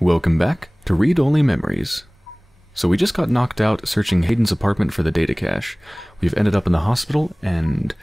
Welcome back to Read Only Memories. So we just got knocked out searching Hayden's apartment for the data cache. We've ended up in the hospital and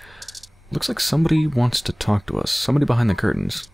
looks like somebody wants to talk to us. Somebody behind the curtains.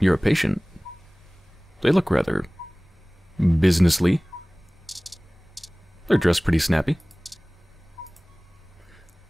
You're a patient. They look rather businessly. They're dressed pretty snappy.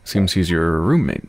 Seems he's your roommate.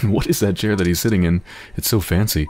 And what is that chair that he's sitting in? It's so fancy.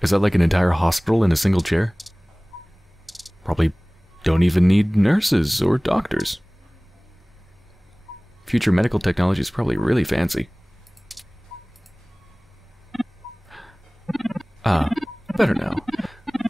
Is that like an entire hospital in a single chair? Probably don't even need nurses or doctors. Future medical technology is probably really fancy. Ah, better now.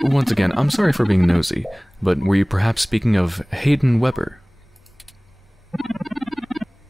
Once again, I'm sorry for being nosy, but were you perhaps speaking of Hayden Webber?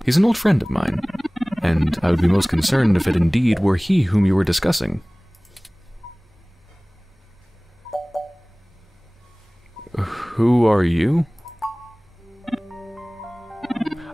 He's an old friend of mine, and I would be most concerned if it indeed were he whom you were discussing. Who are you?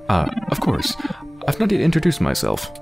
Ah, of course. I've not yet introduced myself.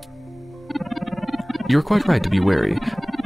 You're quite right to be wary,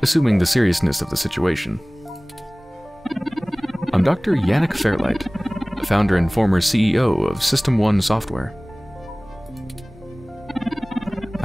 assuming the seriousness of the situation. I'm Dr. Yannick Fairlight, founder and former CEO of System 1 Software.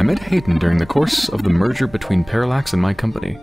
I met Hayden during the course of the merger between Parallax and my company.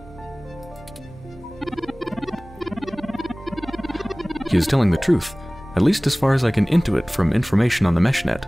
He is telling the truth, at least as far as I can intuit from information on the meshnet.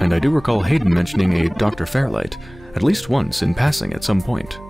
And I do recall Hayden mentioning a Dr. Fairlight, at least once in passing at some point.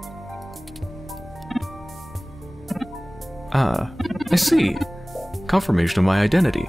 Ah, I see. Confirmation of my identity.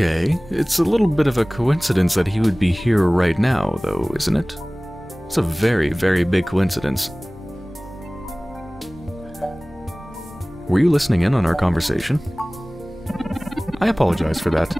Okay, it's a little bit of a coincidence that he would be here right now, though, isn't it? It's a very, very big coincidence. Were you listening in on our conversation? I apologize for that.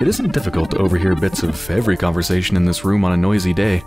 It isn't difficult to overhear bits of every conversation in this room on a noisy day.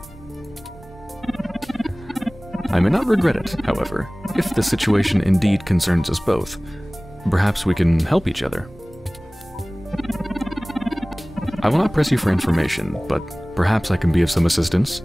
I may not regret it, however, if the situation indeed concerns us both. Perhaps we can help each other. I will not press you for information, but perhaps I can be of some assistance.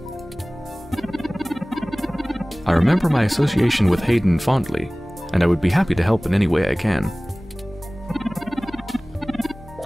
I remember my association with Hayden fondly, and I would be happy to help in any way I can.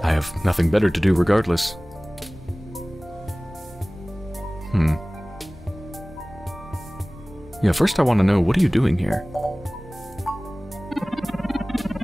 I have nothing better to do regardless. Hmm. Yeah, first I want to know, what are you doing here?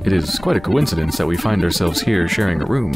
It is quite a coincidence that we find ourselves here sharing a room,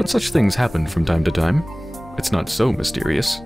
but such things happen from time to time. It's not so mysterious.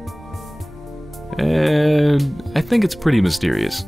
And I think it's pretty mysterious.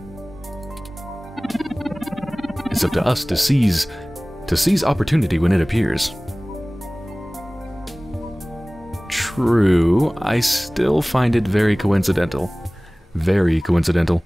It's up to us to seize to seize opportunity when it appears. True, I still find it very coincidental. Very coincidental.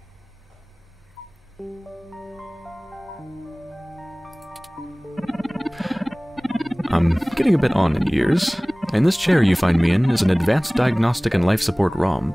Getting a bit on in years, and this chair you find me in is an advanced diagnostic and life support ROM.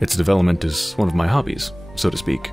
Its development is one of my hobbies, so to speak.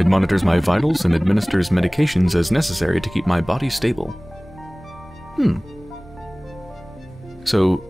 It monitors my vitals and administers medications as necessary to keep my body stable. Hmm. So,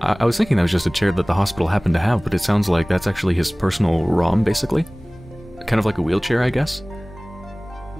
I, I was thinking that was just a chair that the hospital happened to have, but it sounds like that's actually his personal ROM, basically? Kind of like a wheelchair, I guess?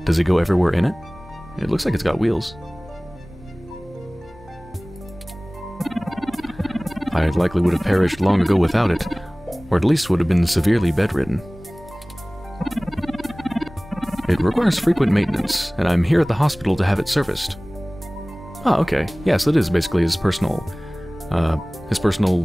Does it go everywhere in it? It looks like it's got wheels. I likely would have perished long ago without it, or at least would have been severely bedridden. It requires frequent maintenance, and I'm here at the hospital to have it serviced. Ah, okay. Yes, it is basically his personal, uh, his personal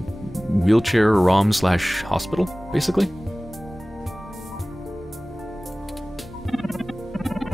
wheelchair ROM slash hospital, basically.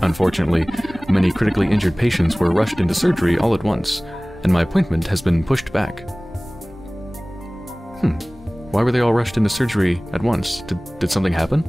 Unfortunately, many critically injured patients were rushed into surgery all at once, and my appointment has been pushed back. Hmm. Why were they all rushed into surgery at once? Did, did something happen?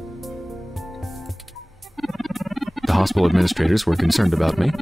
The hospital administrators were concerned about me,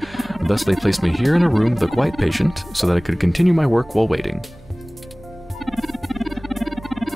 thus they placed me here in a room with a quiet patient so that I could continue my work while waiting.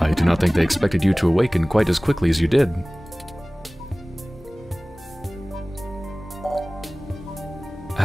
I do not think they expected you to awaken quite as quickly as you did.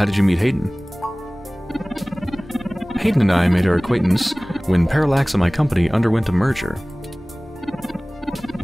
How did you meet Hayden? Hayden and I made our acquaintance when Parallax and my company underwent a merger.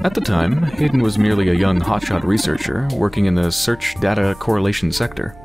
At the time, Hayden was merely a young hotshot researcher working in the search data correlation sector.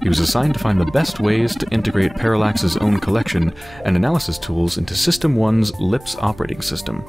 He was assigned to find the best ways to integrate Parallax's own collection and analysis tools into System 1's LIPS operating system.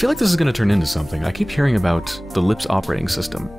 Feel like this is going to turn into something. I keep hearing about the LIPS operating system,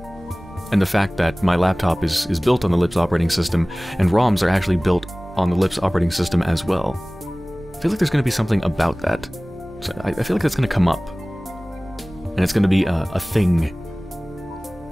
and the fact that my laptop is, is built on the LIPS operating system, and ROMs are actually built on the LIPS operating system as well. I feel like there's going to be something about that. So I, I feel like that's going to come up. And it's going to be a, a thing.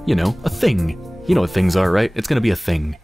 You know, a thing. You know what things are, right? It's going to be a thing.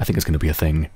I think it's going to be a thing.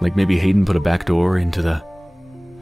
Like maybe Hayden put a backdoor into the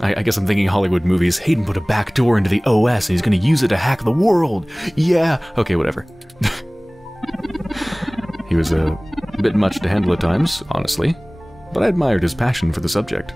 I, I guess I'm thinking Hollywood movies. Hayden put a back door into the OS and he's gonna use it to hack the world. Yeah. Okay, whatever. he was a bit much to handle at times, honestly, but I admired his passion for the subject.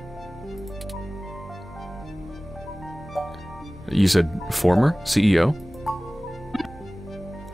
You said former CEO?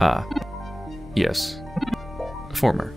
Ah, yes. Former.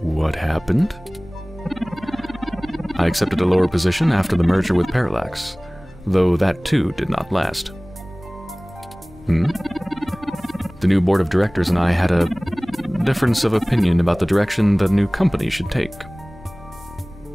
What happened? I accepted a lower position after the merger with Parallax, though that too did not last. Hmm? The new board of directors and I had a difference of opinion about the direction the new company should take.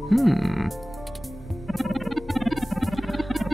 Hmm.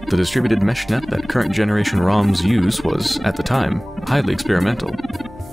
The distributed meshnet that current generation ROMs use was, at the time, highly experimental,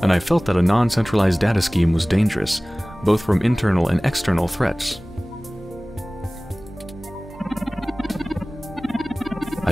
and I felt that a non-centralized data scheme was dangerous, both from internal and external threats.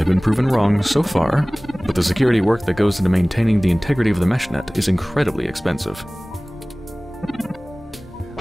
I've been proven wrong so far, but the security work that goes into maintaining the integrity of the meshnet is incredibly expensive.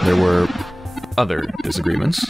There were other disagreements,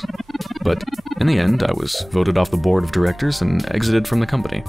but in the end I was voted off the board of directors and exited from the company.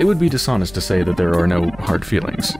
It would be dishonest to say that there are no hard feelings,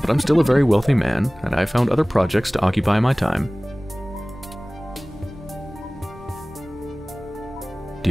but I'm still a very wealthy man, and I found other projects to occupy my time.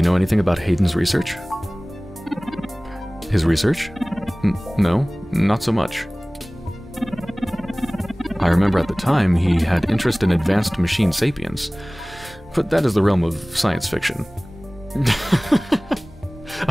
You know anything about Hayden's research? His research? N no, not so much. I remember at the time he had interest in advanced machine sapiens, but that is the realm of science fiction.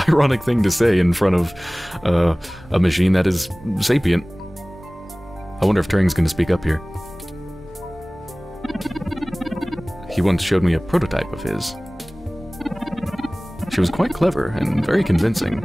Ironic thing to say in front of uh, a machine that is sapient. I wonder if Turing's going to speak up here. He once showed me a prototype of his. She was quite clever and very convincing,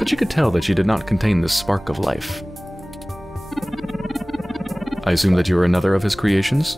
but you could tell that she did not contain the spark of life. I assume that you are another of his creations?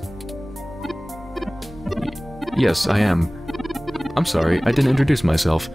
Yes, I am. I'm sorry, I didn't introduce myself.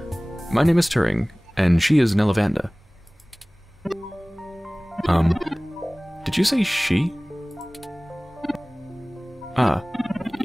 My name is Turing, and she is Nellavanda. Um, did you say she? Ah,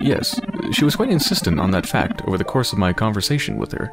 yes. She was quite insistent on that fact over the course of my conversation with her.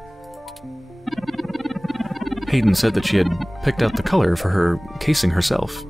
Hayden said that she had picked out the color for her casing herself.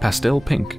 Pastel pink.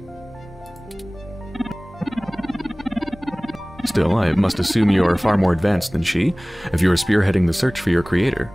Still, I must assume you are far more advanced than she, if you are spearheading the search for your creator.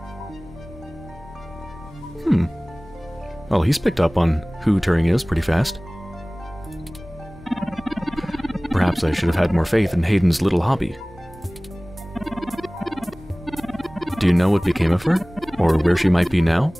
Hmm. Well, he's picked up on who Turing is pretty fast. Perhaps I should have had more faith in Hayden's little hobby. Do you know what became of her? Or where she might be now?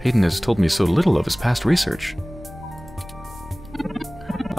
Hayden has told me so little of his past research.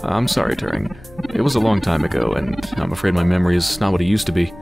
I'm sorry, Turing. It was a long time ago, and I'm afraid my memory is not what it used to be.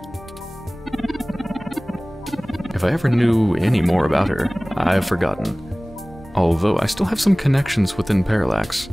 If I ever knew any more about her, I've forgotten. Although I still have some connections within Parallax.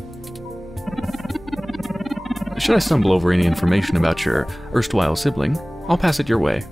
Should I stumble over any information about your erstwhile sibling, I'll pass it your way.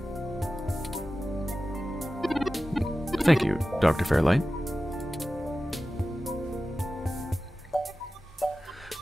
Thank you, Dr. Fairlight.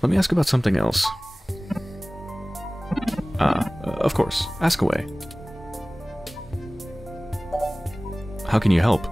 Let me ask about something else. Ah, uh, of course. Ask away. How can you help?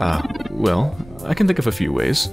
Ah, well, I can think of a few ways.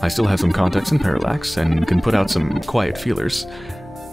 I still have some contacts in Parallax, and can put out some quiet feelers.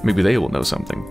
Maybe they will know something.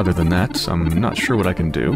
Other than that, I'm not sure what I can do.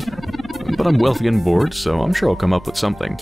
But I'm wealthy and bored, so I'm sure I'll come up with something.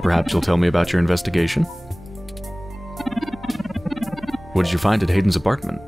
Perhaps you'll tell me about your investigation? What did you find at Hayden's apartment?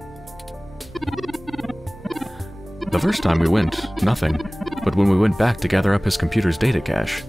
The first time we went, nothing. But when we went back to gather up his computer's data cache...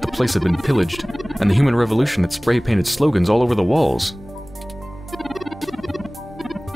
The place had been pillaged, and the Human Revolution had spray-painted slogans all over the walls.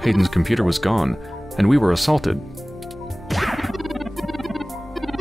Hayden's computer was gone, and we were assaulted.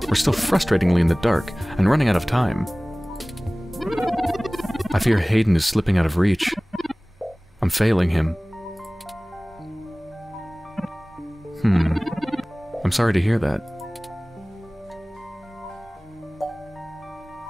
We're still frustratingly in the dark, and running out of time. I fear Hayden is slipping out of reach. I'm failing him. Hmm. I'm sorry to hear that.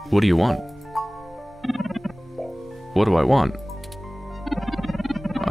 What do you want? What do I want?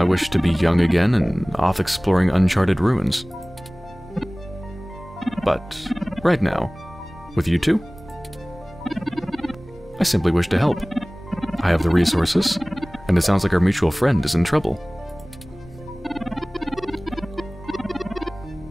I wish to be young again and off exploring uncharted ruins. But, right now, with you two, I simply wish to help. I have the resources, and it sounds like our mutual friend is in trouble.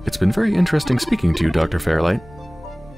It's been very interesting speaking to you, Dr. Fairlight.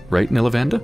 Right, Nellavanda?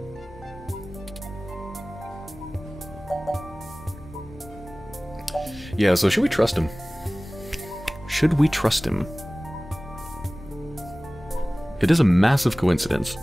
Yeah, so should we trust him? Should we trust him? It is a massive coincidence.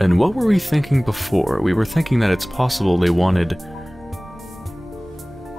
And what were we thinking before? We were thinking that it's possible they wanted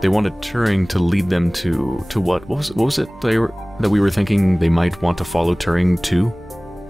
they wanted Turing to lead them to to what? What was what was it they were that we were thinking they might want to follow Turing to?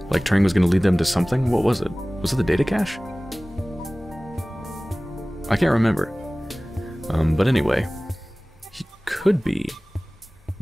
Like Turing was going to lead them to something? What was it? Was it the data cache? I can't remember. Um, but anyway, he could be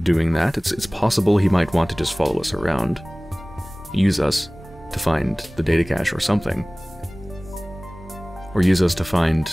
doing that. It's it's possible he might want to just follow us around, use us to find the data cache or something. Or use us to find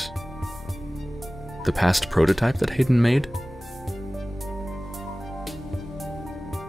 the past prototype that Hayden made.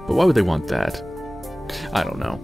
But why would they want that? I don't know.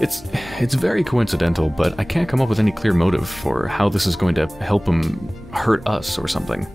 It's it's very coincidental, but I can't come up with any clear motive for how this is going to help him hurt us or something.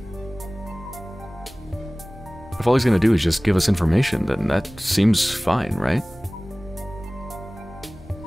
If all he's to do is just give us information, then that seems fine, right?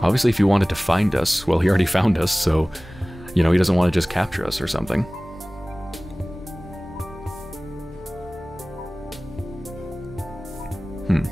Obviously, if he wanted to find us, well, he already found us, so, you know, he doesn't want to just capture us or something. Hmm.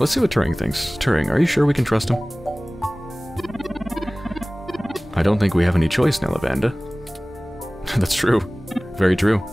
Let's see what Turing thinks. Turing, are you sure we can trust him? I don't think we have any choice now, Lavanda. That's true. Very true.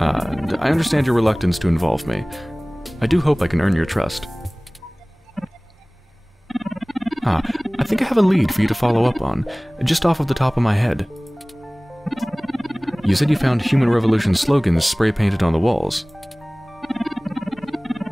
Uh, I understand your reluctance to involve me. I do hope I can earn your trust. Ah, I think I have a lead for you to follow up on, just off of the top of my head. You said you found Human Revolution slogans spray-painted on the walls.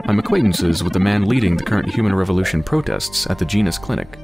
I'm acquaintances with the man leading the current Human Revolution protests at the Genus Clinic.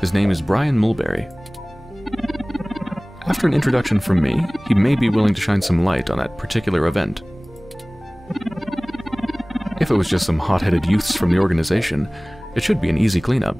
His name is Brian Mulberry. After an introduction from me, he may be willing to shine some light on that particular event. If it was just some hot-headed youths from the organization, it should be an easy cleanup.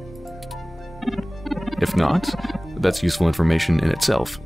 If not, that's useful information in itself.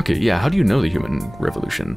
Okay, yeah, how do you know the human revolution?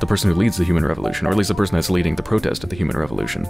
The person who leads the human revolution, or at least the person that's leading the protest at the human revolution.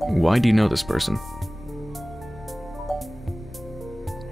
Why do you know this person?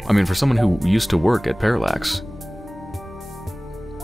I mean, for someone who used to work at Parallax,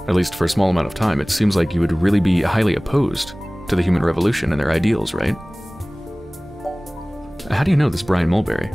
at least for a small amount of time, it seems like you would really be highly opposed to the human revolution and their ideals, right? How do you know this Brian Mulberry?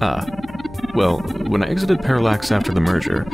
Ah, well, when I exited Parallax after the merger,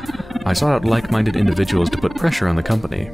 I sought out like-minded individuals to put pressure on the company,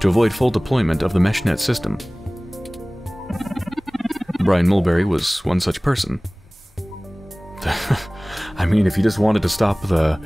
to avoid full deployment of the MeshNet system. Brian Mulberry was one such person. I mean, if you just wanted to stop the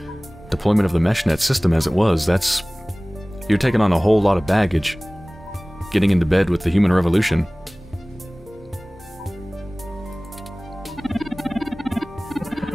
deployment of the MeshNet system as it was, that's... You're taking on a whole lot of baggage. Getting into bed with the human revolution.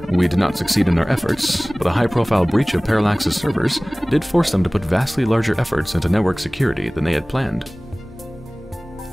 We did not succeed in our efforts, but a high-profile breach of Parallax's servers did force them to put vastly larger efforts into network security than they had planned.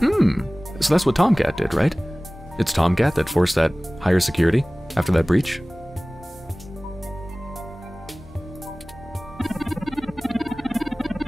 Hmm, so that's what Tomcat did, right? it's Tomcat that forced that higher security after that breach?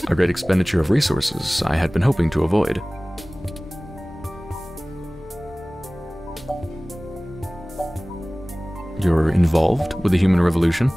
A great expenditure of resources I had been hoping to avoid. You're involved with the human revolution?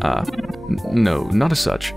Uh, no, not as such.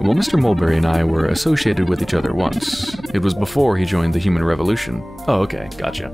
Well, Mr. Mulberry and I were associated with each other once. It was before he joined the Human Revolution. Oh, okay, gotcha.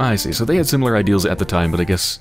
I see, so they had similar ideals at the time, but I guess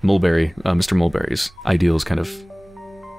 Mulberry, uh, Mr. Mulberry's ideals kind of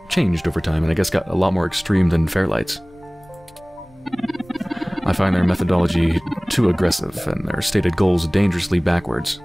changed over time and I guess got a lot more extreme than Fairlight's. I find their methodology too aggressive and their stated goals dangerously backwards.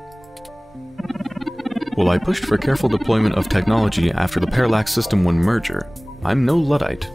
While I pushed for careful deployment of technology after the Parallax System 1 merger, I'm no Luddite.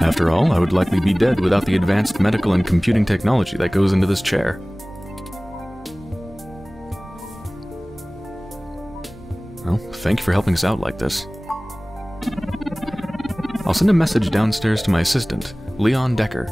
After all, I would likely be dead without the advanced medical and computing technology that goes into this chair. Thank you for helping us out like this. I'll send a message downstairs to my assistant, Leon Decker.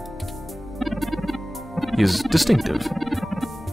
He is distinctive.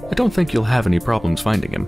I don't think you'll have any problems finding him.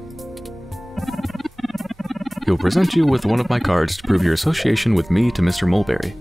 He'll present you with one of my cards to prove your association with me to Mr. Mulberry.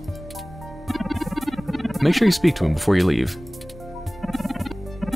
Make sure you speak to him before you leave.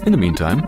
In the meantime,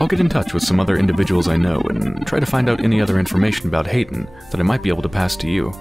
I'll get in touch with some other individuals I know and try to find out any other information about Hayden that I might be able to pass to you.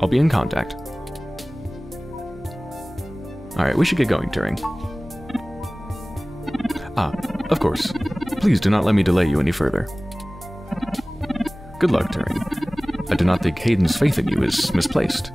I'll be in contact. Alright, we should get going, Turing. Ah, of course. Please do not let me delay you any further. Good luck, Turing. I do not think Hayden's faith in you is misplaced.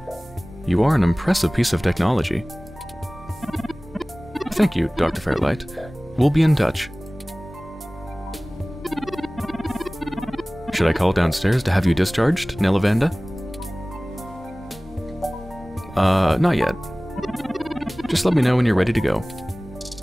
You are an impressive piece of technology. Thank you, Dr. Fairlight. We'll be in touch. Should I call downstairs to have you discharged, Nellavanda? Uh, not yet. Just let me know when you're ready to go.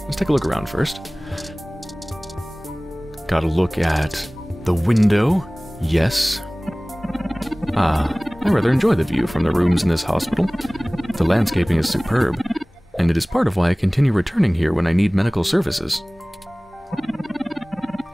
Let's take a look around first. Gotta look at the window. Yes. Ah, I rather enjoy the view from the rooms in this hospital. The landscaping is superb, and it is part of why I continue returning here when I need medical services.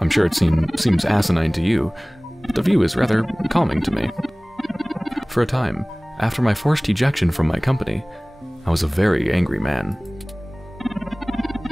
I'm sure it seem, seems asinine to you, but the view is rather calming to me. For a time, after my forced ejection from my company, I was a very angry man.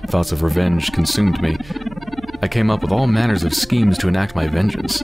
Thoughts of revenge consumed me. I came up with all manners of schemes to enact my vengeance.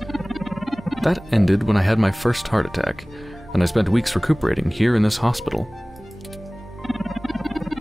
That ended when I had my first heart attack, and I spent weeks recuperating here in this hospital.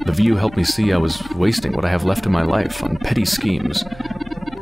The view helped me see I was wasting what I have left in my life on petty schemes,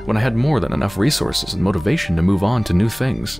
when I had more than enough resources and motivation to move on to new things.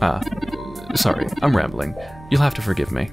Ah, sorry, I'm rambling. You'll have to forgive me.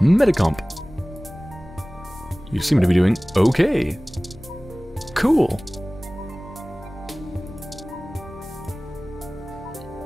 Metacomp. You seem to be doing okay. Cool.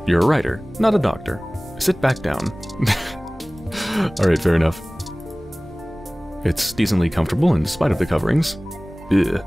You're a writer, not a doctor. Sit back down. Alright, fair enough. It's decently comfortable in spite of the coverings. Ugh.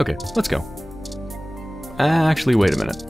Okay, let's go. Actually, wait a minute.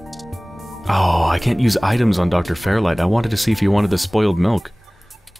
Oh, I can't use items on Dr. Fairlight. I wanted to see if he wanted the spoiled milk.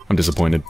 I'm disappointed.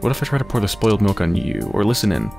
What if I try to pour the spoiled milk on you, or listen in?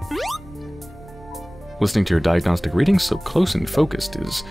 Listening to your diagnostic readings so close and focused is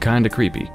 kinda creepy.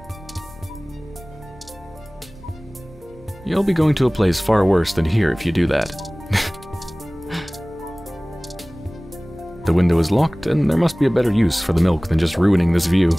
You'll be going to a place far worse than here if you do that. the window is locked, and there must be a better use for the milk than just ruining this view.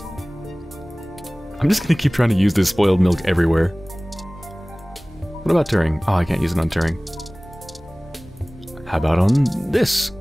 I'm just gonna keep trying to use this spoiled milk everywhere. What about Turing? Oh, I can't use it on Turing. How about on this?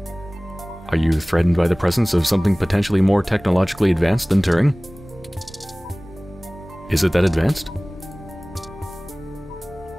Are you threatened by the presence of something potentially more technologically advanced than Turing? Is it that advanced?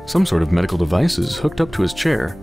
Some sort of medical device is hooked up to his chair.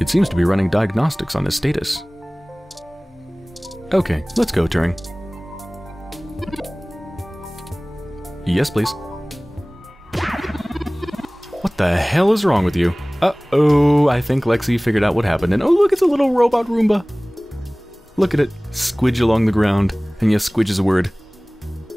It seems to be running diagnostics on his status. Okay, let's go, Turing. Yes, please. What the hell is wrong with you? Uh-oh, I think Lexi figured out what happened, and oh look, it's a little robot Roomba. Look at it, squidge along the ground, and yes, squidge is a word.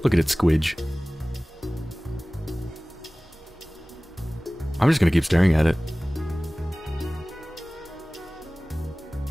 Look at it, Squidge. I'm just gonna keep staring at it.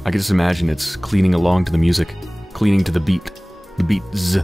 I can just imagine it's cleaning along to the music, cleaning to the beat. The beat z.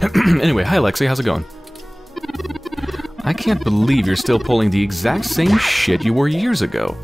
anyway, hi Lexi, how's it going? I can't believe you're still pulling the exact same shit you were years ago.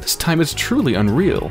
This time it's truly unreal.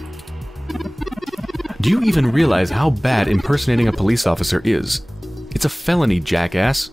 Do you even realize how bad impersonating a police officer is? It's a felony, jackass.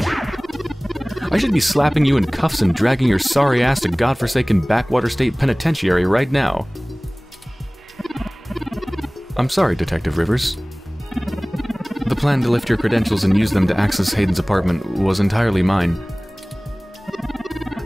I should be slapping you in cuffs and dragging your sorry ass to godforsaken backwater state penitentiary right now. I'm sorry, Detective Rivers. The plan to lift your credentials and use them to access Hayden's apartment was entirely mine.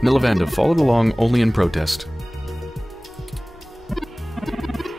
Nellavanda followed along only in protest.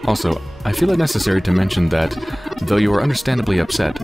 Also, I feel it necessary to mention that, though you are understandably upset,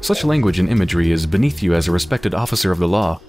such language and imagery is beneath you as a respected officer of the law.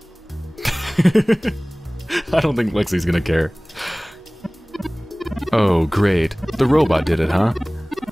I don't think Lexi's gonna care. Oh, great. The robot did it, huh?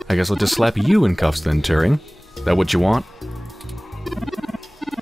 I guess I'll just slap you in cuffs then, Turing. That what you want?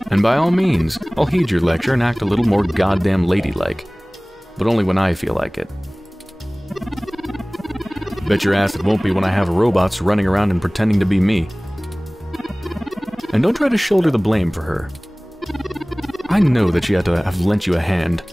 And by all means, I'll heed your lecture and act a little more goddamn ladylike. But only when I feel like it. Bet your ass it won't be when I have robots running around and pretending to be me. And don't try to shoulder the blame for her. I know that she had to have lent you a hand.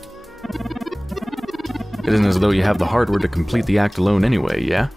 It isn't as though you have the hardware to complete the act alone anyway, yeah?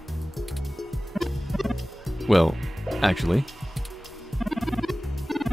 Well, actually.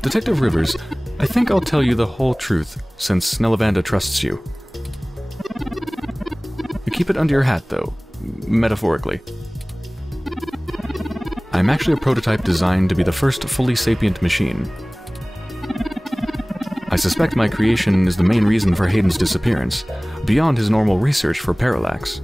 Detective Rivers, I think I'll tell you the whole truth, since Nellavanda trusts you. You keep it under your hat, though, metaphorically. I'm actually a prototype designed to be the first fully sapient machine. I suspect my creation is the main reason for Hayden's disappearance, beyond his normal research for parallax.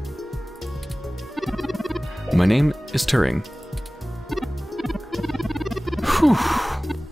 My name is Turing. Whew.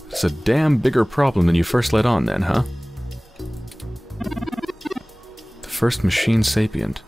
It's a damn bigger problem than you first let on then, huh? The first machine sapient.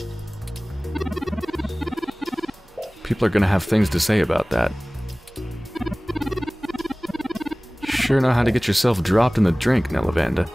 People are gonna have things to say about that. sure know how to get yourself dropped in the drink, Nellavanda.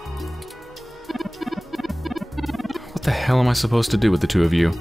What the hell am I supposed to do with the two of you?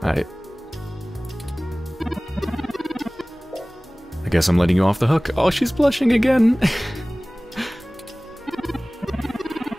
I... I guess I'm letting you off the hook. Oh, she's blushing again!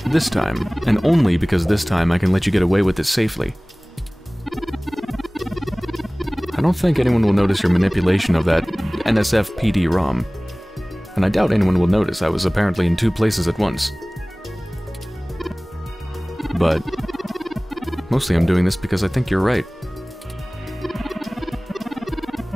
this time, and only because this time I can let you get away with it safely. I don't think anyone will notice your manipulation of that NSF PD-ROM and I doubt anyone will notice I was apparently in two places at once. But mostly I'm doing this because I think you're right.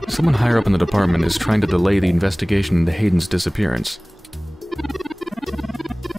Someone higher up in the department is trying to delay the investigation into Hayden's disappearance.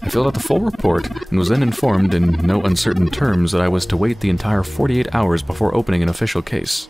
I filled out the full report and was then informed in no uncertain terms that I was to wait the entire 48 hours before opening an official case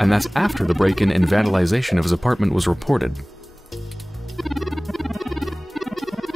and that's after the break-in and vandalization of his apartment was reported.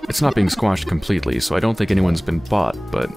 It's not being squashed completely, so I don't think anyone's been bought, but...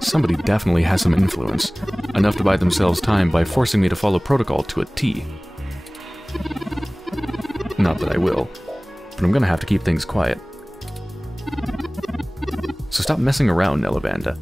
Somebody definitely has some influence, enough to buy themselves time by forcing me to follow protocol to a T. Not that I will, but I'm gonna have to keep things quiet. So stop messing around, Nellavanda.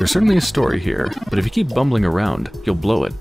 There's certainly a story here, but if you keep bumbling around, you'll blow it.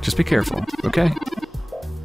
Just be careful, okay?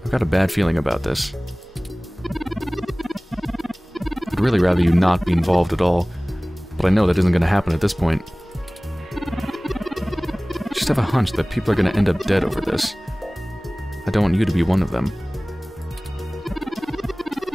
I've got a bad feeling about this. I'd really rather you not be involved at all, but I know that isn't going to happen at this point. I just have a hunch that people are going to end up dead over this. I don't want you to be one of them.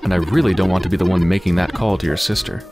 And I really don't want to be the one making that call to your sister.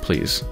Please.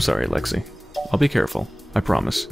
I'm sorry, Lexi. I'll be careful. I promise.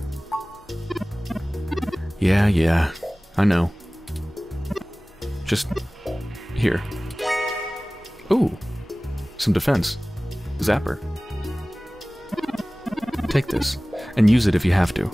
Yeah, yeah. I know. Just... here. Ooh. Some defense. Zapper. Take this, and use it if you have to.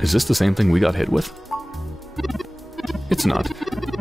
Is this the same thing we got hit with? It's not.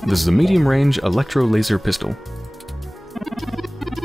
This is a medium-range electro-laser pistol.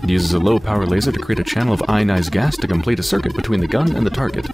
It uses a low-power laser to create a channel of ionized gas to complete a circuit between the gun and the target,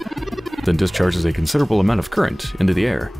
then discharges a considerable amount of current into the air.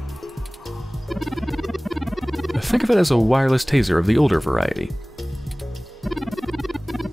Think of it as a wireless taser of the older variety.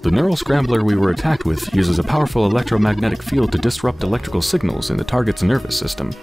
The neural scrambler we were attacked with uses a powerful electromagnetic field to disrupt electrical signals in the target's nervous system.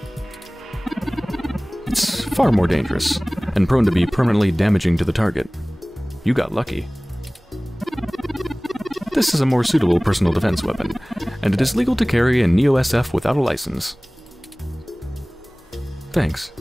It's far more dangerous, and prone to be permanently damaging to the target. You got lucky. This is a more suitable personal defense weapon, and it is legal to carry in Neo-SF without a license. Thanks.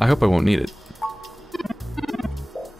I hope I won't need it.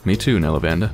Me too, Nellavanda.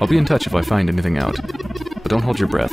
I'll be in touch if I find anything out, but don't hold your breath.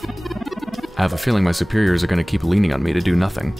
I have a feeling my superiors are going to keep leaning on me to do nothing.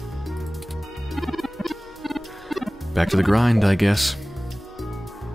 Back to the grind, I guess.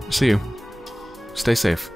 See you. Stay safe.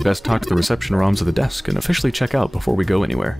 You'd best talk to the reception ROMs of the desk and officially check out before we go anywhere.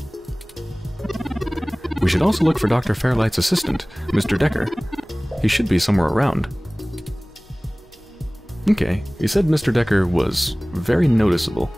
We should also look for Dr. Fairlight's assistant, Mr. Decker. He should be somewhere around. Okay, he said Mr. Decker was very noticeable.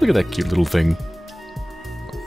Look at that cute little thing.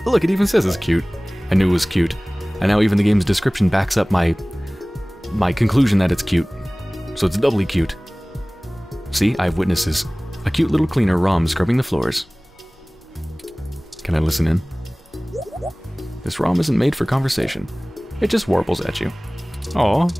Look, it even says it's cute. I knew it was cute. And now even the game's description backs up my... my conclusion that it's cute. So it's doubly cute. See, I have witnesses. A cute little cleaner ROM scrubbing the floors. Can I listen in? This ROM isn't made for conversation. It just warbles at you. Aww.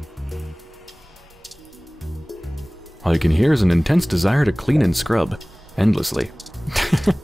All you can hear is an intense desire to clean and scrub, endlessly.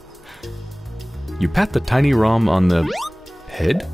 you pat the tiny ROM on the head?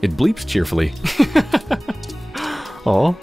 It bleeps cheerfully. Aw.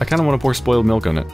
I kind of want to pour spoiled milk on it.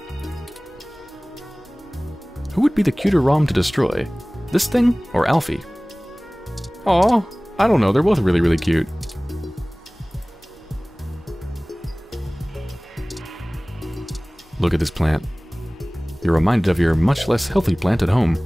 Who would be the cuter ROM to destroy? This thing or Alfie? Aw, I don't know, they're both really, really cute. Look at this plant. You're reminded of your much less healthy plant at home.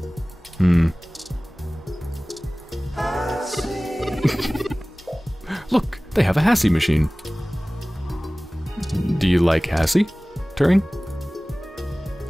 Hmm. Look, they have a HASI machine. Do you like HASI, Turing?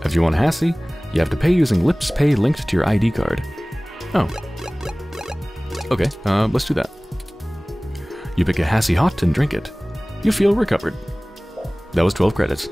If you want HASI, you have to pay using Lips Pay linked to your ID card. Oh. Okay, uh, let's do that. You pick a HASI hot and drink it. You feel recovered. That was 12 credits.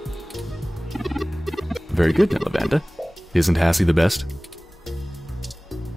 Very good, Lavanda. Isn't HASI the best?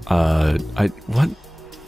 Uh, I... what?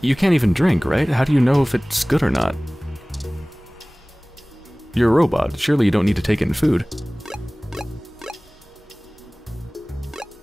You can't even drink, right? How do you know if it's good or not? You're a robot. Surely you don't need to take in food.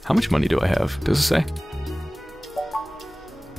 How much money do I have? Does it say?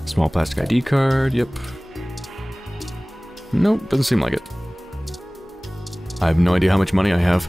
Small plastic ID card, yep. Nope, doesn't seem like it. I have no idea how much money I have.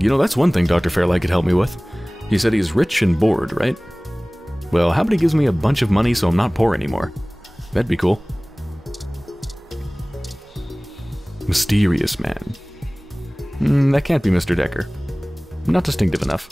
You know, that's one thing Dr. Fairlight could help me with. He said he's rich and bored, right? Well, how about he gives me a bunch of money so I'm not poor anymore? That'd be cool. Mysterious man. Mm, that can't be Mr. Decker. Not distinctive enough.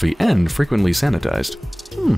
Comfy and frequently sanitized. Hmm.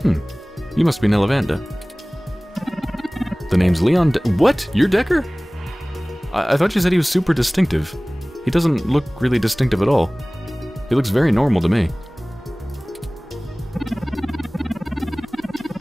Hmm. You must be Nellavanda. The name's Leon De What? You're Decker? I, I thought you said he was super distinctive. He doesn't look really distinctive at all. He looks very normal to me.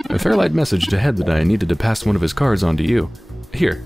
A Fairlight message to Head that I needed to pass one of his cards on to you. Here.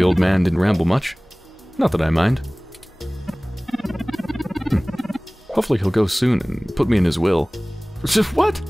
The old man didn't ramble much. Not that I mind. Hmm. Hopefully he'll go soon and put me in his will. What?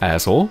Asshole.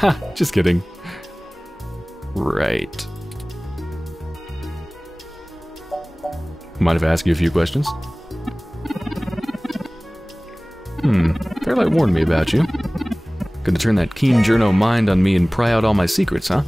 Ha, just kidding. Right. Mind if I ask you a few questions? Hmm, Fairlight warned me about you. Gonna turn that keen journo mind on me and pry out all my secrets, huh?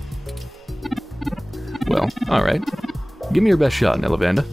Well, alright. Give me your best shot, Nellavanda.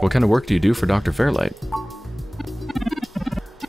What kind of work do you do for Dr. Fairlight?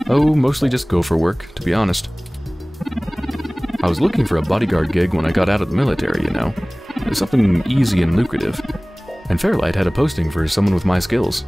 Oh, mostly just go for work, to be honest. I was looking for a bodyguard gig when I got out of the military, you know. something easy and lucrative. And Fairlight had a posting for someone with my skills.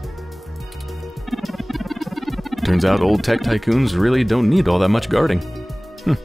Turns out old tech tycoons really don't need all that much guarding. Hm.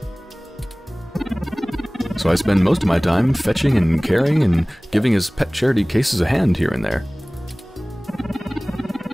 So I spend most of my time fetching and carrying and giving his pet charity cases a hand here and there.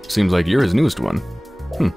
Seems like you're his newest one. Hmm.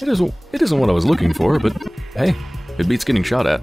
It isn't, it isn't what I was looking for, but hey, it beats getting shot at.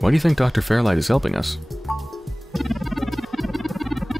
Why do you think Dr. Fairlight is helping us?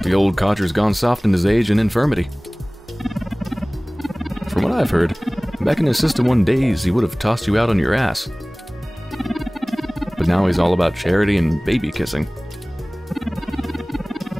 The old codger's gone soft in his age and infirmity. From what I've heard, back in his System 1 days, he would have tossed you out on your ass. But now he's all about charity and baby kissing.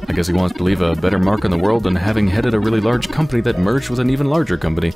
I guess he wants to leave a better mark on the world than having headed a really large company that merged with an even larger company.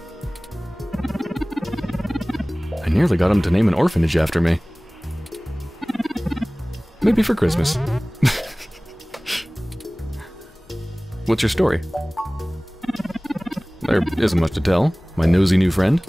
I nearly got him to name an orphanage after me. Maybe for Christmas. What's your story? There isn't much to tell. My nosy new friend.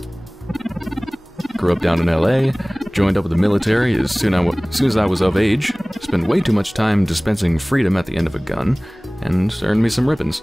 Grew up down in LA, joined up with the military as soon, as soon as I was of age, spent way too much time dispensing freedom at the end of a gun, and earned me some ribbons.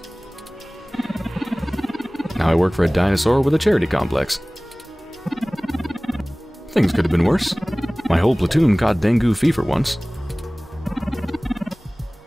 Now I work for a dinosaur with a charity complex. Things could have been worse. My whole platoon caught dengue fever once.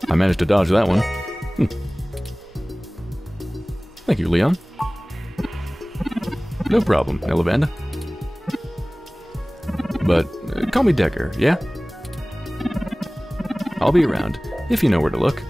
I managed to dodge that one. You, Leon. No problem, Nellavanda. But uh, call me Decker, yeah? I'll be around, if you know where to look.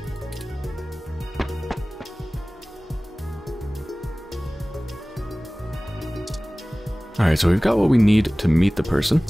Alright, so we've got what we need to meet the person,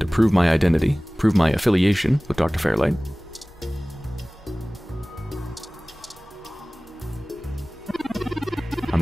to prove my identity, prove my affiliation with Dr. Fairlight.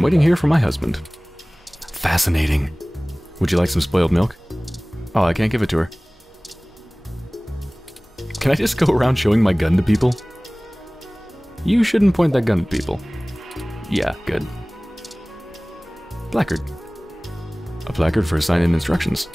Waiting here for my husband. Fascinating. Would you like some spoiled milk? Oh, I can't give it to her. Can I just go around showing my gun to people? You shouldn't point that gun at people. Yeah, good. Placard. A placard for sign-in instructions.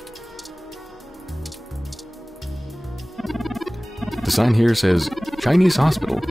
The sign here says, Chinese Hospital.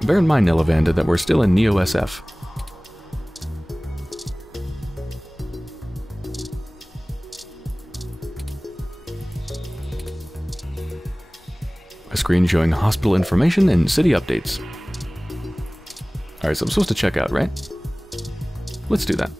Bear in mind, Nellavanda, that we're still in Neo-SF. Screen showing hospital information and city updates. Alright, so I'm supposed to check out, right? Let's do that.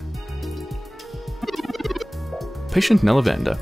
Patient Nellavanda.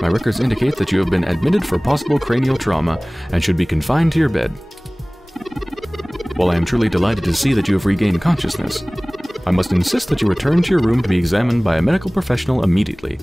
My records indicate that you have been admitted for possible cranial trauma and should be confined to your bed. While I am truly delighted to see that you have regained consciousness, I must insist that you return to your room to be examined by a medical professional immediately.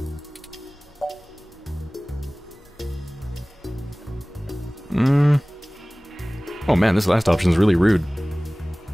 Oh man, this last option is really rude.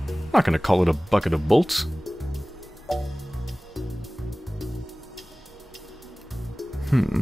I'm not gonna call it a bucket of bolts. Hmm.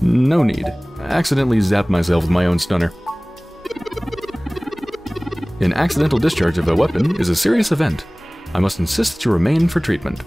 No need. I accidentally zapped myself with my own stunner. An accidental discharge of a weapon is a serious event. I must insist that you remain for treatment.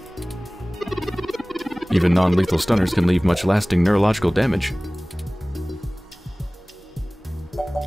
Even non-lethal stunners can leave much lasting neurological damage.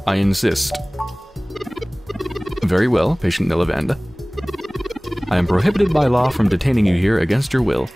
I insist. Very well, patient Nellavanda. I am prohibited by law from detaining you here against your will.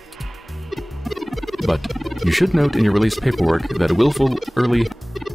But you should note in your release paperwork that a willful early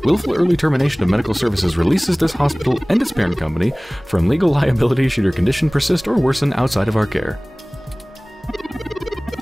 willful early termination of medical services releases this hospital and its parent company from legal liability should your condition persist or worsen outside of our care.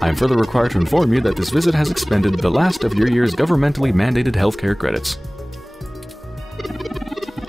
I am further required to inform you that this visit has expended the last of your year's governmentally mandated healthcare credits.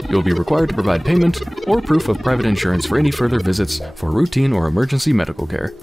You will be required to provide payment or proof of private insurance for any further visits for routine or emergency medical care.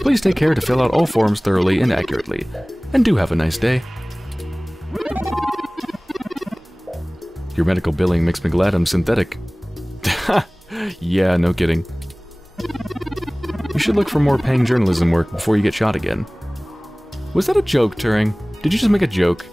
Please take care to fill out all forms thoroughly and accurately, and do have a nice day. Your medical billing makes me glad I'm synthetic. yeah, no kidding. You should look for more paying journalism work before you get shot again. Was that a joke, Turing? Did you just make a joke?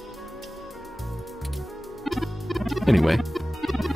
Anyway,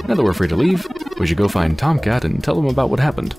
now that we're free to leave, we should go find Tomcat and tell him about what happened.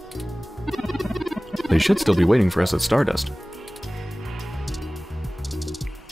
They should still be waiting for us at Stardust.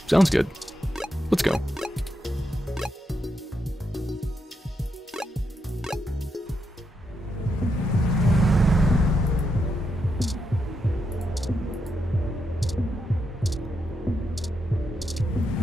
Sounds good. Let's go.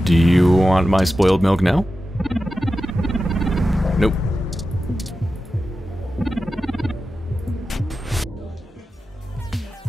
Do you want my spoiled milk now? Nope.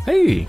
Hey!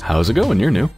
How's it going? You're new.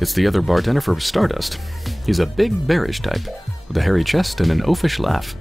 It's the other bartender for Stardust. He's a big, bearish type, with a hairy chest and an oafish laugh.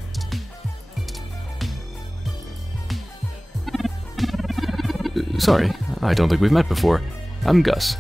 Sorry, I don't think we've met before. I'm Gus.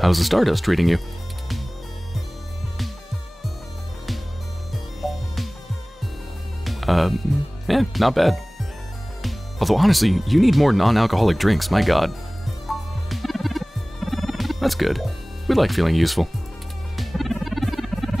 How's the Stardust treating you? Um, eh, not bad. Although honestly, you need more non-alcoholic drinks, my god. That's good. We like feeling useful.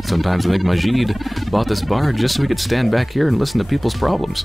Sometimes I think Majid bought this bar just so we could stand back here and listen to people's problems.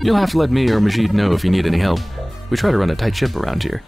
You'll have to let me or Majid know if you need any help. We try to run a tight ship around here.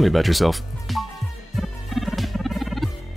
Tell me about yourself.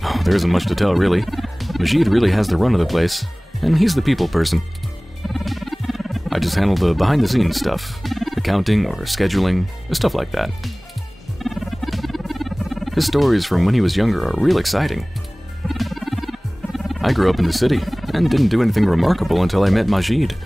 Oh, there isn't much to tell, really. Majid really has the run of the place, and he's the people person. I just handle the behind-the-scenes stuff. Accounting or scheduling, stuff like that. His stories from when he was younger are real exciting. I grew up in the city, and didn't do anything remarkable until I met Majid.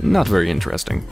Not very interesting.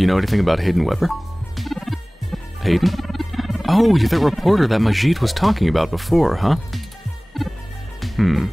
Do you know anything about Hayden Webber? Hayden? Oh, you're that reporter that Majid was talking about before, huh? Hmm.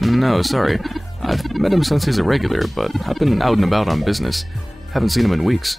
No, sorry. I've met him since he's a regular, but I've been out and about on business. Haven't seen him in weeks.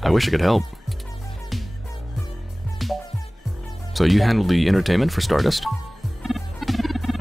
I wish I could help. So you handle the entertainment for Stardust?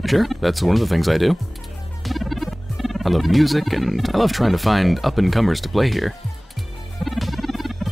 Sure, that's one of the things I do. I love music, and I love trying to find up-and-comers to play here.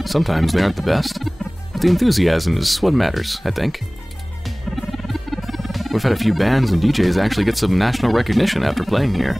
Sometimes they aren't the best, but the enthusiasm is what matters, I think. We've had a few bands and DJs actually get some national recognition after playing here,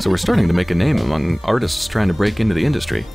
so we're starting to make a name among artists trying to break into the industry.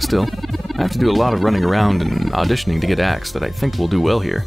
Still, I have to do a lot of running around and auditioning to get acts that I think will do well here.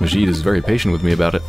Majid is very patient with me about it.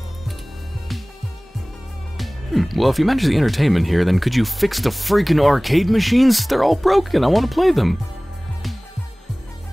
Well, if you manage the entertainment here, then could you fix the freaking arcade machines? They're all broken. I want to play them.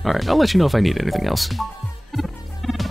Alright, I'll let you know if I need anything else.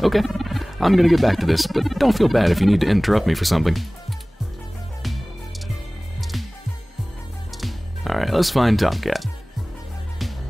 Okay, I'm gonna get back to this, but don't feel bad if you need to interrupt me for something. Alright, let's find Tomcat.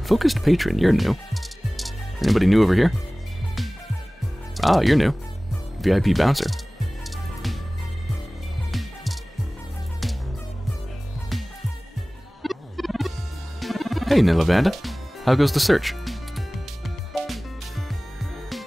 Focused patron, you're new. Anybody new over here? Ah, you're new. VIP bouncer. Hey, Nellavanda. How goes the search?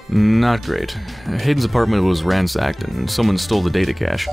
Not great. Hayden's apartment was ransacked and someone stole the data cache.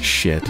Shit.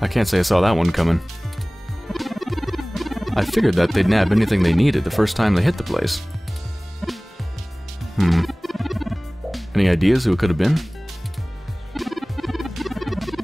I can't say I saw that one coming. I figured that they'd nab anything they needed the first time they hit the place. Hmm. Any ideas who it could have been?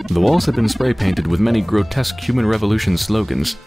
The walls had been spray painted with many grotesque human revolution slogans.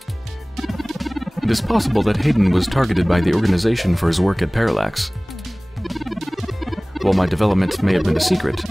It is possible that Hayden was targeted by the organization for his work at Parallax. While my development may have been a secret,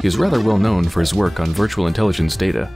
he is rather well known for his work on virtual intelligence data.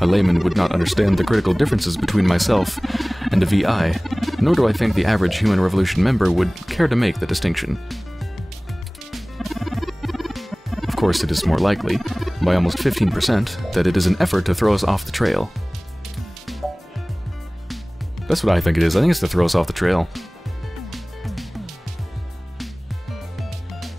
A layman would not understand the critical differences between myself and a VI, nor do I think the average Human Revolution member would care to make the distinction. Of course, it is more likely, by almost 15%, that it is an effort to throw us off the trail. That's what I think it is. I think it's to throw us off the trail.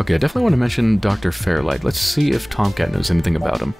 Okay, I definitely want to mention Dr. Fairlight. Let's see if Tomcat knows anything about him.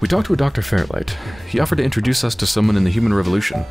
We talked with Dr. Fairlight. He offered to introduce us to someone in the Human Revolution.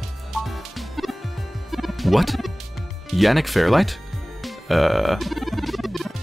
What? Yannick Fairlight? Uh...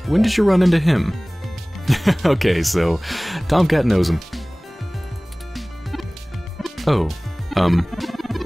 When did you run into him? okay, so Tomcat knows him. Oh, um,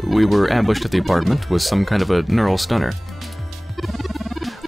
we were ambushed at the apartment with some kind of a neural stunner.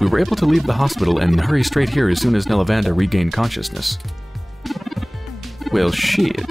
We were able to leave the hospital and hurry straight here as soon as Nellavanda regained consciousness. Well, shit.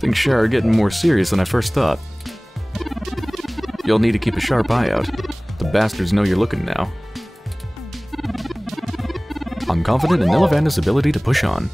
Things sure are getting more serious than I first thought. You'll need to keep a sharp eye out. The bastards know you're looking now. I'm confident in Nellavanda's ability to push on.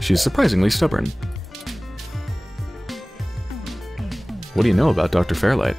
She's surprisingly stubborn. What do you know about Dr. Fairlight?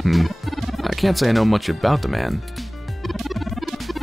Hmm, I can't say I know much about the man.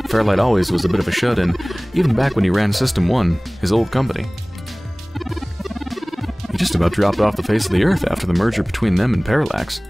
Fairlight always was a bit of a shut-in, even back when he ran System 1, his old company. He just about dropped off the face of the Earth after the merger between them and Parallax.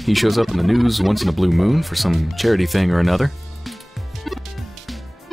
He shows up in the news once in a blue moon for some charity thing or another.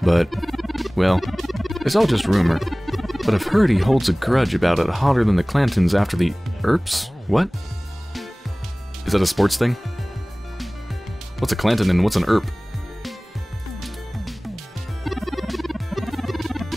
But, well, it's all just rumor. But I've heard he holds a grudge about it hotter than the Clantons after the Earps? What? Is that a sports thing? What's a Clanton and what's an ERP?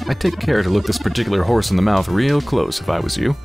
I'd take care to look this particular horse in the mouth real close if I was you.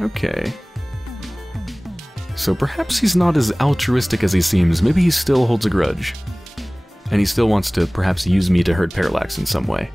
Okay. So perhaps he's not as altruistic as he seems. Maybe he still holds a grudge. And he still wants to perhaps use me to hurt Parallax in some way.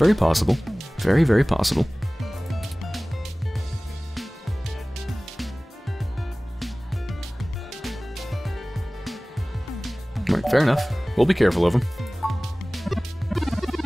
Very possible. Very, very possible. Right, fair enough. We'll be careful of him.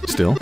Still,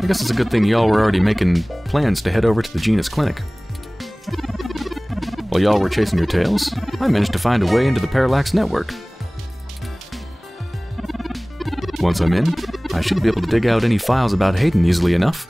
I guess it's a good thing y'all were already making plans to head over to the Genus Clinic. While y'all were chasing your tails, I managed to find a way into the Parallax network. Once I'm in, I should be able to dig out any files about Hayden easily enough.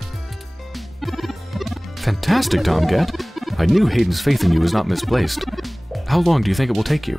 Fantastic, Tomcat. I knew Hayden's faith in you was not misplaced. How long do you think it will take you?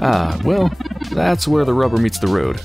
Ah, well, that's where the rubber meets the road.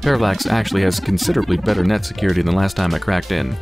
Parallax actually has considerably better net security than last time I cracked in.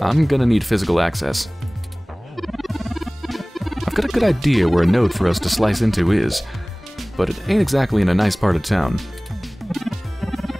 I'm gonna need physical access. I've got a good idea where a node for us to slice into is, but it ain't exactly in a nice part of town.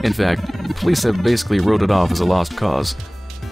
In fact, the police have basically wrote it off as a lost cause.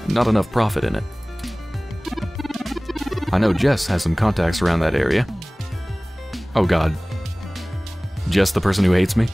Not enough profit in it. I know Jess has some contacts around that area. Oh god. Jess the person who hates me?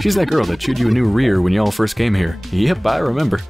She's that girl that chewed you a new rear when y'all first came here. Yep, I remember.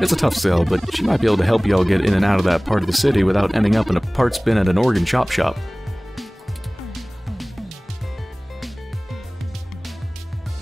It's a tough sell, but she might be able to help y'all get in and out of that part of the city without ending up in a parts bin at an organ chop shop.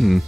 Hmm.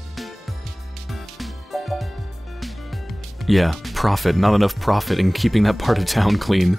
Yeah, profit. Not enough profit in keeping that part of town clean.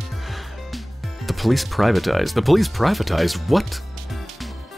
The police privatized. The police privatized? What?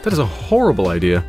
That is a horrible idea.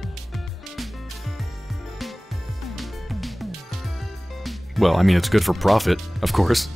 Well, I mean, it's good for profit, of course.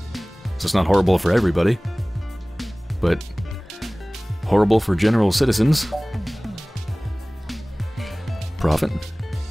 So it's not horrible for everybody. But horrible for general citizens. Profit?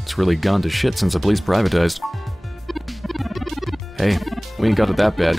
It's really gone to shit since the police privatized. Hey, we ain't got it that bad.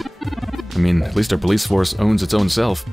I mean, at least our police force owns its own self.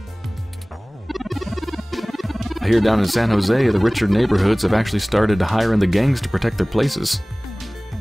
I hear down in San Jose, the richer neighborhoods have actually started hiring the gangs to protect their places.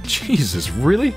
Jesus, really?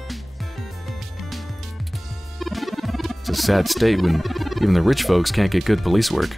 It's a sad state when even the rich folks can't get good police work.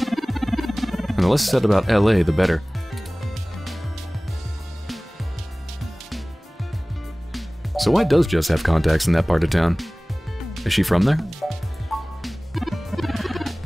And the less said about LA, the better. So why does Jess have contacts in that part of town? Is she from there?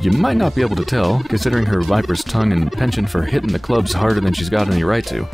You might not be able to tell, considering her viper's tongue and penchant for hitting the clubs harder than she's got any right to.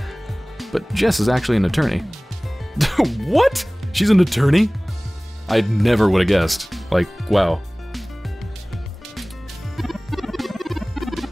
But Jess is actually an attorney. what? She's an attorney? I never would have guessed. Like, wow.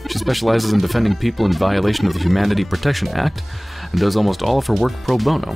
She specializes in defending people in violation of the Humanity Protection Act and does almost all of her work pro bono.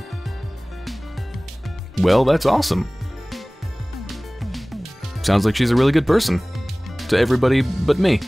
Well, that's awesome. Sounds like she's a really good person. To everybody but me.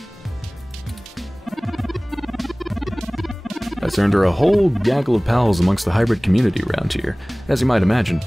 That's earned her a whole gaggle of pals amongst the hybrid community around here, as you might imagine.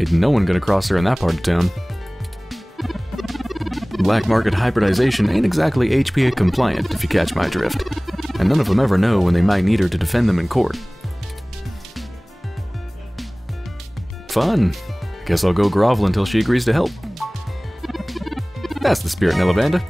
Ain't no one gonna cross her in that part of town. Black market hybridization ain't exactly HPA compliant, if you catch my drift. And none of them ever know when they might need her to defend them in court. Fun. Guess I'll go grovel until she agrees to help. That's the spirit, Nellavanda.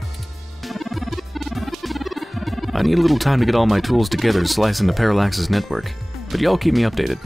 I need a little time to get all my tools together to slice into Parallax's network, but y'all keep me updated.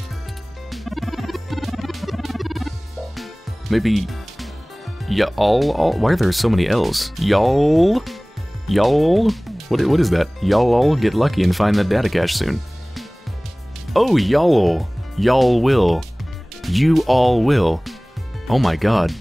Maybe... Y'all? All, why are there so many L's? Y'all? Y'all? What, what is that? Y'all all get lucky and find that data cache soon. Oh, y'all. Y'all will. You all will. Oh my god.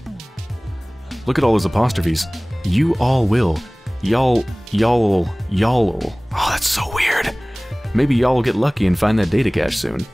Look at all those apostrophes. You all will. Y'all, y'all, y'all. Oh, that's so weird. Maybe y'all will get lucky and find that data cache soon.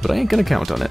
But I ain't gonna count on it.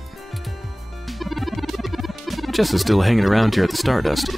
Jess is still hanging around here at the Stardust,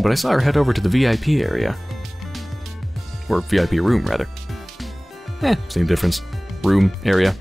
but I saw her head over to the VIP area. Or VIP room, rather. Eh, same difference. Room, area.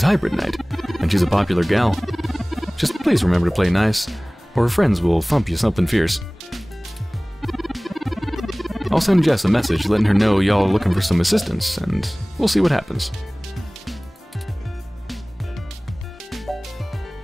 It's hybrid night, and she's a popular gal. Just please remember to play nice, or her friends will thump you something fierce. I'll send Jess a message letting her know y'all are looking for some assistance, and we'll see what happens.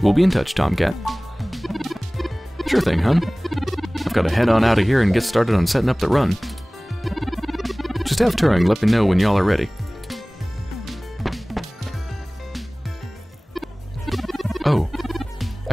We'll be in touch, Tomcat. Sure thing, hun. I've got to head on out of here and get started on setting up the run. Just have Turing let me know when y'all are ready.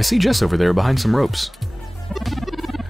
See Jess over there behind some ropes.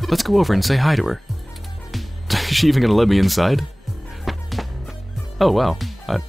Let's go over and say hi to her. Is she even gonna let me inside? Oh, wow. I,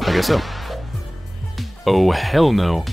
I guess so. Oh, hell no.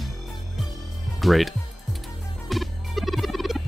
Great.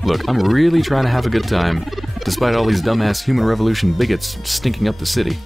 Look, I'm really trying to have a good time, despite all these dumbass human revolution bigots stinking up the city.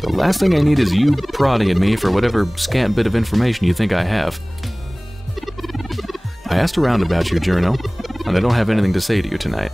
The last thing I need is you prodding at me for whatever scant bit of information you think I have. I asked around about you, Journo, and I don't have anything to say to you tonight.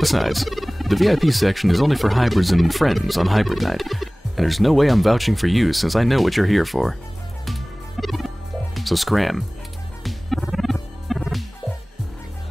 Besides, the VIP section is only for hybrids and friends on Hybrid Night, and there's no way I'm vouching for you since I know what you're here for. So scram.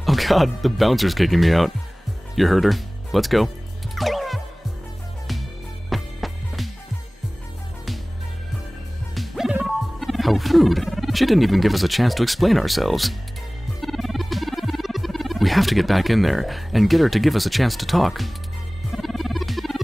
Oh god, the bouncer's kicking me out. You heard her. Let's go. How rude. She didn't even give us a chance to explain ourselves. We have to get back in there and get her to give us a chance to talk.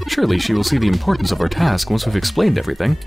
Surely she will see the importance of our task once we've explained everything.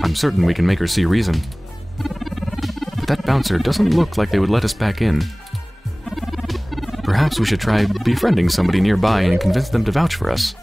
I'm certain we can make her see reason. But that bouncer doesn't look like they would let us back in. Perhaps we should try befriending somebody nearby and convince them to vouch for us.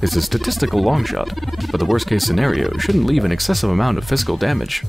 It's a statistical long shot, but the worst case scenario shouldn't leave an excessive amount of physical damage.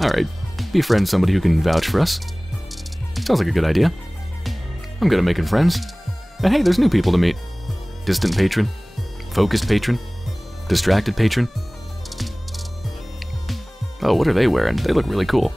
Alright, befriend somebody who can vouch for us. Sounds like a good idea. I'm good at making friends. And hey, there's new people to meet. Distant patron, focused patron, distracted patron. Oh, what are they wearing? They look really cool.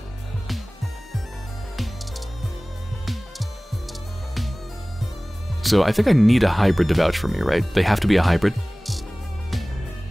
So I think I need a hybrid to vouch for me, right? They have to be a hybrid.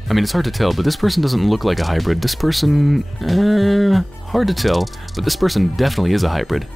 I mean, it's hard to tell, but this person doesn't look like a hybrid. This person... Uh, hard to tell, but this person definitely is a hybrid.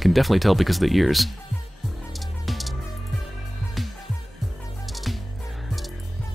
Can definitely tell because of the ears.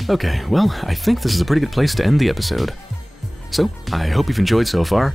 Okay, well, I think this is a pretty good place to end the episode. So, I hope you've enjoyed so far,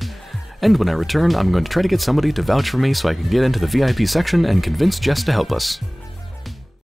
and when I return, I'm going to try to get somebody to vouch for me so I can get into the VIP section and convince Jess to help us.